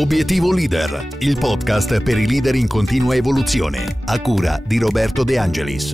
Obiettivo Leader, il podcast per i leader in continua evoluzione, a cura di Roberto De Angelis.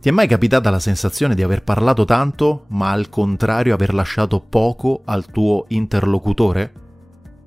Ti è mai capitata la sensazione di aver parlato tanto, ma al contrario aver lasciato poco al tuo interlocutore?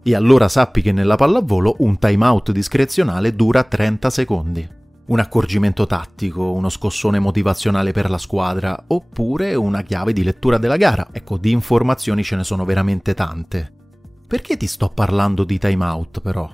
E allora sappi che nella pallavolo un timeout discrezionale dura 30 secondi un accorgimento tattico, uno scossone motivazionale per la squadra, oppure una chiave di lettura della gara. Ecco, di informazioni ce ne sono veramente tante. Perché ti sto parlando di timeout però?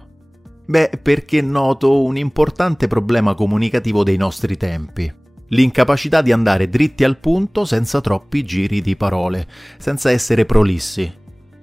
Beh, perché noto un importante problema comunicativo dei nostri tempi. L'incapacità di andare dritti al punto senza troppi giri di parole, senza essere prolissi.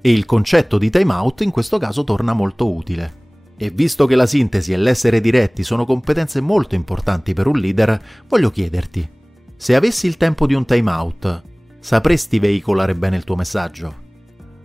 E il concetto di timeout in questo caso torna molto utile. E visto che la sintesi e l'essere diretti sono competenze molto importanti per un leader, voglio chiederti, se avessi il tempo di un time out, sapresti veicolare bene il tuo messaggio?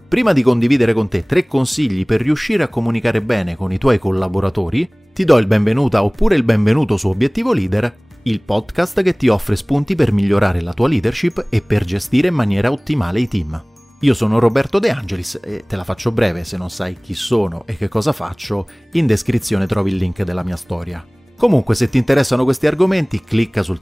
Prima di condividere con te tre consigli per riuscire a comunicare bene con i tuoi collaboratori, ti do il benvenuto oppure il benvenuto su Obiettivo Leader, il podcast che ti offre spunti per migliorare la tua leadership e per gestire in maniera ottimale i team. Io sono Roberto De Angelis e te la faccio breve se non sai chi sono e che cosa faccio, in descrizione trovi il link della mia storia. Comunque se ti interessano questi argomenti clicca sul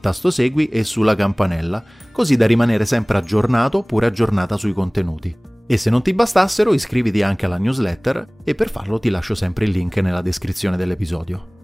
tasto segui e sulla campanella, così da rimanere sempre aggiornato oppure aggiornata sui contenuti. E se non ti bastassero iscriviti anche alla newsletter e per farlo ti lascio sempre il link nella descrizione dell'episodio.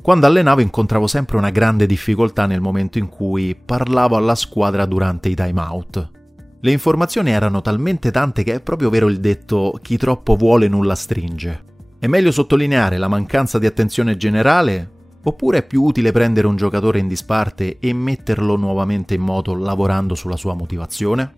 Quando allenavo incontravo sempre una grande difficoltà nel momento in cui parlavo alla squadra durante i time out. Le informazioni erano talmente tante che è proprio vero il detto chi troppo vuole nulla stringe. È meglio sottolineare la mancanza di attenzione generale oppure è più utile prendere un giocatore in disparte e metterlo nuovamente in moto lavorando sulla sua motivazione?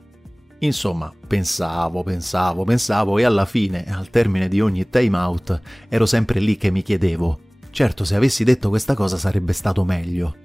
Insomma, pensavo, pensavo, pensavo e alla fine, al termine di ogni time out, ero sempre lì che mi chiedevo, certo se avessi detto questa cosa sarebbe stato meglio.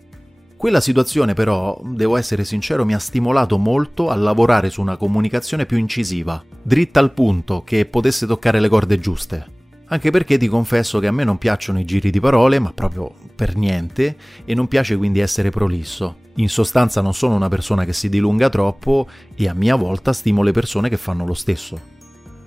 Quella situazione però, devo essere sincero, mi ha stimolato molto a lavorare su una comunicazione più incisiva, dritta al punto, che potesse toccare le corde giuste. Anche perché ti confesso che a me non piacciono i giri di parole, ma proprio per niente, e non piace quindi essere prolisso. In sostanza non sono una persona che si dilunga troppo e a mia volta stimo le persone che fanno lo stesso.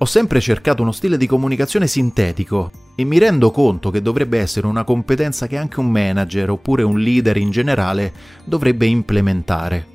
Ho sempre cercato uno stile di comunicazione sintetico e mi rendo conto che dovrebbe essere una competenza che anche un manager oppure un leader in generale dovrebbe implementare.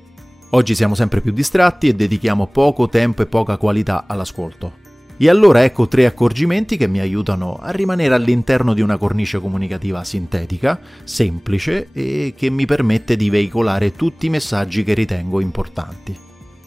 Oggi siamo sempre più distratti e dedichiamo poco tempo e poca qualità all'ascolto. E allora ecco tre accorgimenti che mi aiutano a rimanere all'interno di una cornice comunicativa sintetica, semplice e che mi permette di veicolare tutti i messaggi che ritengo importanti.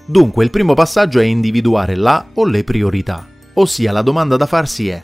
Dunque il primo passaggio è individuare la o le priorità, ossia la domanda da farsi è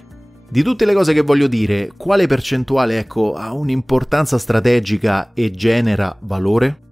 di tutte le cose che voglio dire, quale percentuale ecco, ha un'importanza strategica e genera valore?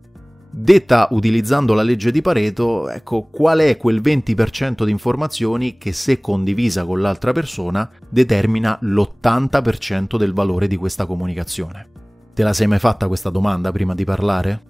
Detta utilizzando la legge di Pareto, ecco, qual è quel 20% di informazioni che se condivisa con l'altra persona determina l'80% del valore di questa comunicazione? Te la sei mai fatta questa domanda prima di parlare?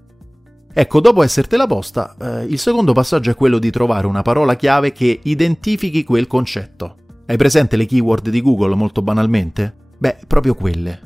Ecco, dopo essertela posta, eh, il secondo passaggio è quello di trovare una parola chiave che identifichi quel concetto. Hai presente le keyword di Google molto banalmente? Beh, proprio quelle.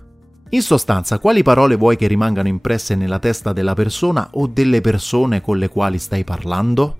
In sostanza, quali parole vuoi che rimangano impresse nella testa della persona o delle persone con le quali stai parlando?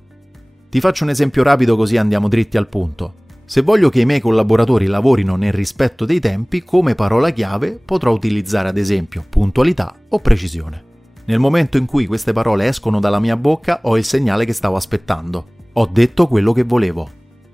Ti faccio un esempio rapido così andiamo dritti al punto. Se voglio che i miei collaboratori lavorino nel rispetto dei tempi, come parola chiave potrò utilizzare ad esempio puntualità o precisione. Nel momento in cui queste parole escono dalla mia bocca ho il segnale che stavo aspettando. Ho detto quello che volevo.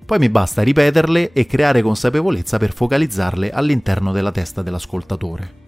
Poi mi basta ripeterle e creare consapevolezza per focalizzarle all'interno della testa dell'ascoltatore.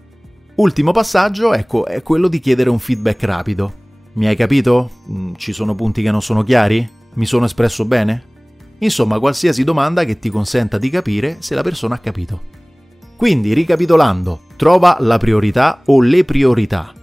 Ultimo passaggio, ecco, è quello di chiedere un feedback rapido. Mi hai capito? Mm, ci sono punti che non sono chiari? Mi sono espresso bene? Insomma, qualsiasi domanda che ti consenta di capire se la persona ha capito. Quindi, ricapitolando, trova la priorità o le priorità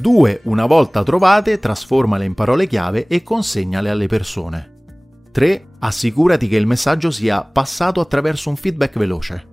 2. Una volta trovate, trasformale in parole chiave e consegnale alle persone. 3. Assicurati che il messaggio sia passato attraverso un feedback veloce.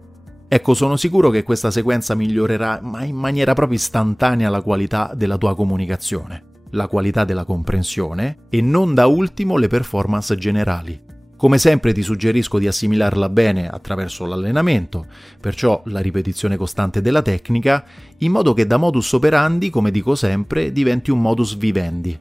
Ecco, sono sicuro che questa sequenza migliorerà, ma in maniera proprio istantanea, la qualità della tua comunicazione, la qualità della comprensione e non da ultimo le performance generali. Come sempre ti suggerisco di assimilarla bene attraverso l'allenamento, perciò la ripetizione costante della tecnica, in modo che da modus operandi, come dico sempre, diventi un modus vivendi.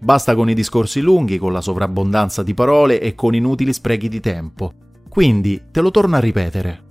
Basta con i discorsi lunghi, con la sovrabbondanza di parole e con inutili sprechi di tempo. Quindi te lo torno a ripetere.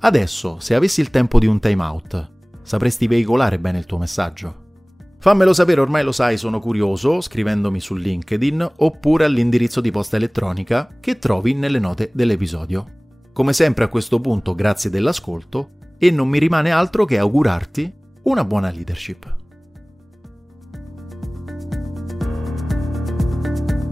Adesso, se avessi il tempo di un time out, sapresti veicolare bene il tuo messaggio? Fammelo sapere, ormai lo sai, sono curioso, scrivendomi su LinkedIn oppure all'indirizzo di posta elettronica che trovi nelle note dell'episodio. Come sempre a questo punto grazie dell'ascolto e non mi rimane altro che augurarti una buona leadership.